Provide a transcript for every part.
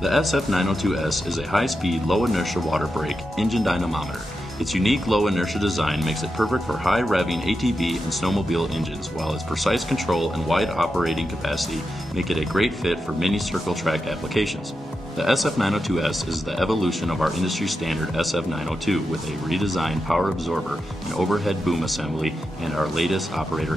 The SF902S is a high-speed, low-inertia water brake engine dynamometer. Its unique low inertia design makes it perfect for high revving ATV and snowmobile engines, while its precise control and wide operating capacity make it a great fit for many circle track applications. The SF902S is the evolution of our industry standard SF902 with a redesigned power absorber, an overhead boom assembly, and our latest operator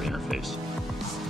interface.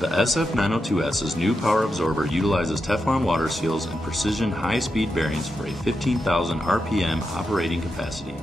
The SF902S's new power absorber utilizes Teflon water seals and precision high-speed bearings for a 15,000 RPM operating capacity.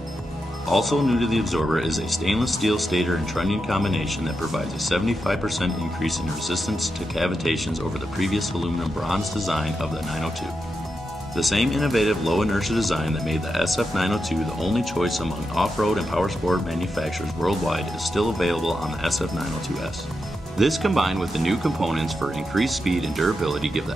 Also new to the absorber is a stainless steel stator and trunnion combination that provides a 75% increase in resistance to cavitations over the previous aluminum bronze design of the 902. The same innovative low inertia design that made the SF902 the only choice among off-road and powersport manufacturers worldwide is still available on the SF902S. This combined with the new components for increased speed and durability give the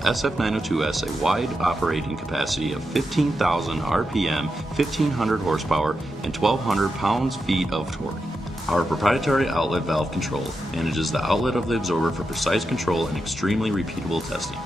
SF902S a wide operating capacity of 15,000 RPM, 1500 horsepower, and 1200 pounds-feet of torque. Our proprietary outlet valve control manages the outlet of the absorber for precise control and extremely repeatable testing.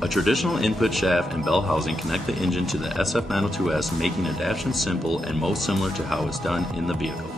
A traditional input shaft and bell housing connect the engine to the SF902S, making adaptation simple and most similar to how it's done in the vehicle.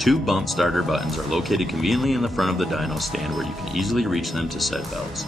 Two bump starter buttons are located conveniently in the front of the dyno stand where you can easily reach them to set belts.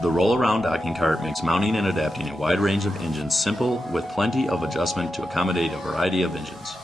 The roll-around docking cart makes mounting and adapting a wide range of engines simple with plenty of adjustment to accommodate a variety of engines.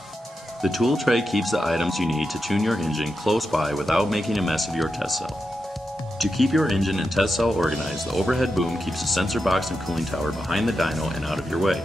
The tool tray keeps the items you need to tune your engine close by without making a mess of your test cell. To keep your engine and test cell organized, the overhead boom keeps the sensor box and cooling tower behind the dyno and out of your way.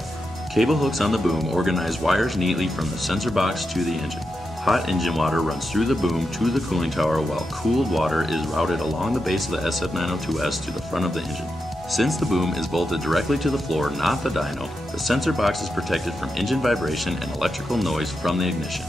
Cable hooks on the boom organize wires neatly from the sensor box to the engine. Hot engine water runs through the boom to the cooling tower while cooled water is routed along the base of the SF902S to the front of the engine. Since the boom is bolted directly to the floor, not the dyno, the sensor box is protected from engine vibration and electrical noise from the ignition.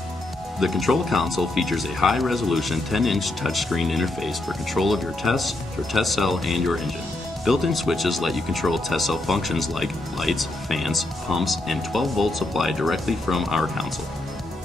The control console features a high resolution 10 inch touchscreen interface for control of your tests, your test cell, and your engine. Built in switches let you control test cell functions like lights, fans, pumps, and 12 volt supply directly from our console.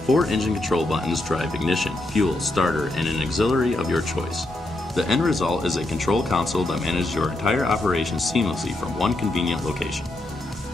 Four engine control buttons drive ignition, fuel, starter, and an auxiliary of your choice. The end result is a control console that manages your entire operation seamlessly from one convenient location.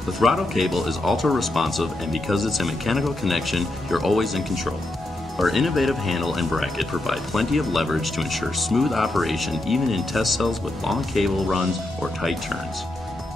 The throttle cable is ultra responsive, and because it's a mechanical connection, you're always in control. Our innovative handle and bracket provide plenty of leverage to ensure smooth operation even in test cells with long cable runs or tight turns.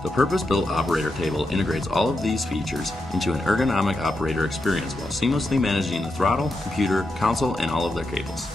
The purpose-built operator table integrates all of these features into an ergonomic operator experience while seamlessly managing the throttle, computer, console, and all of their cables.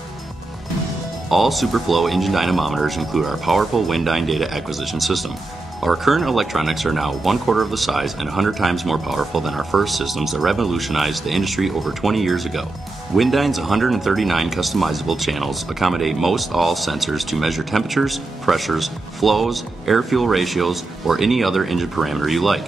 All SuperFlow engine dynamometers include our powerful WinDyn data acquisition system. Our current electronics are now one quarter of the size and 100 times more powerful than our first systems that revolutionized the industry over 20 years ago. WinDyn's 139 customizable channels accommodate most all sensors to measure temperatures, pressures, flows, air fuel ratios, or any other engine parameter you like.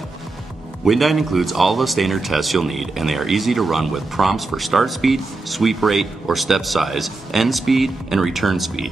WinDyn includes all the standard tests you'll need, and they are easy to run with prompts for start speed, sweep rate, or step size, end speed, and return speed.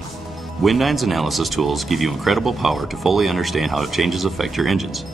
WinDyn's analysis tools give you incredible power to fully understand how changes affect your engines.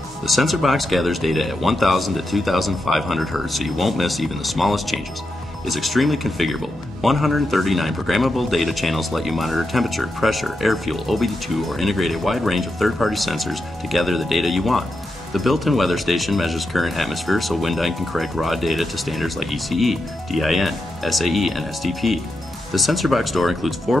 The sensor box gathers data at 1000 to 2500 Hz so you won't miss even the smallest changes It's extremely configurable. 139 programmable data channels let you monitor temperature, pressure, air fuel, OBD2, or integrate a wide range of third-party sensors to gather the data you want. The built-in weather station measures current atmosphere so WinDyn can correct raw data to standards like ECE, DIN, SAE, and STP. The sensor box door includes four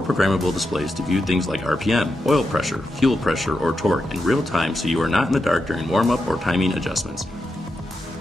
programmable displays to view things like RPM, oil pressure, fuel pressure, or torque in real time so you are not in the dark during warm-up or timing adjustments.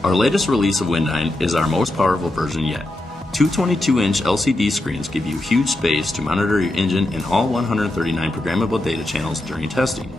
Our latest release of WinDyn is our most powerful version yet. Two 22-inch LCD screens give you huge space to monitor your engine and all 139 programmable data channels during testing.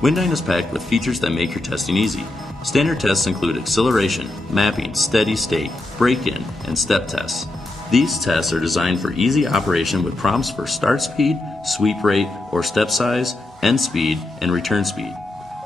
WinDyn is packed with features that make your testing easy. Standard tests include acceleration, mapping, steady state, break-in, and step tests. These tests are designed for easy operation with prompts for start speed, sweep rate, or step size, end speed, and return speed.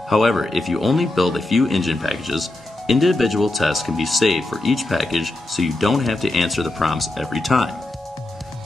However, if you only build a few engine packages, Individual tests can be saved for each package so you don't have to answer the prompts every time.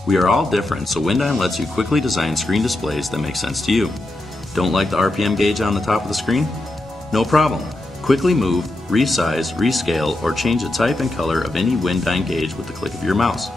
We are all different, so WinDyn lets you quickly design screen displays that make sense to you. Don't like the RPM gauge on the top of the screen? No problem. Quickly move, resize, rescale, or change the type and color of any WinDyn gauge with the click of your mouse.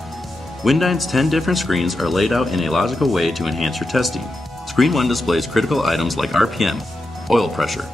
WinDyn's 10 different screens are laid out in a logical way to enhance your testing. Screen 1 displays critical items like RPM, oil pressure,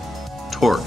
torque,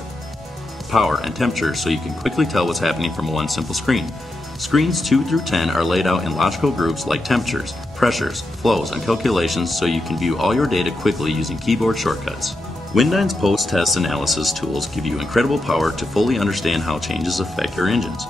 power, and temperature so you can quickly tell what's happening from one simple screen. Screens 2 through 10 are laid out in logical groups like temperatures, pressures, flows, and calculations so you can view all your data quickly using keyboard shortcuts. WinDyn's post-test analysis tools give you incredible power to fully understand how changes affect your engines.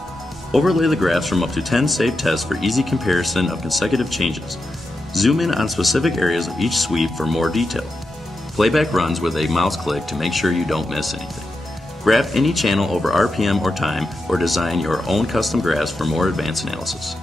Overlay the graphs from up to 10 saved tests for easy comparison of consecutive changes. Zoom in on specific areas of each sweep for more detail. Playback runs with a mouse click to make sure you don't miss anything. Graph any channel over RPM or time, or design your own custom graphs for more advanced analysis.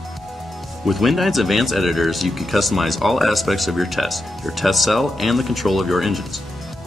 With WinDyn's advanced editors, you can customize all aspects of your test, your test cell, and the control of your engines.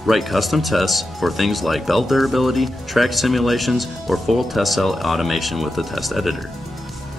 Write custom tests for things like belt durability, track simulations, or full test cell automation with the test editor.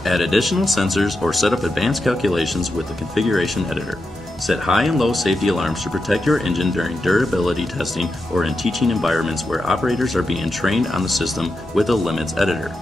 Add additional sensors or set up advanced calculations with the configuration editor. Set high and low safety alarms to protect your engine during durability testing or in teaching environments where operators are being trained on the system with a limits editor.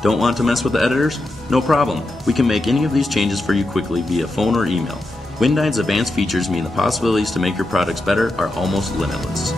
Don't want to mess with the editors? No problem. We can make any of these changes for you quickly via phone or email. WinDyn's advanced features mean the possibilities to make your products better are almost limitless.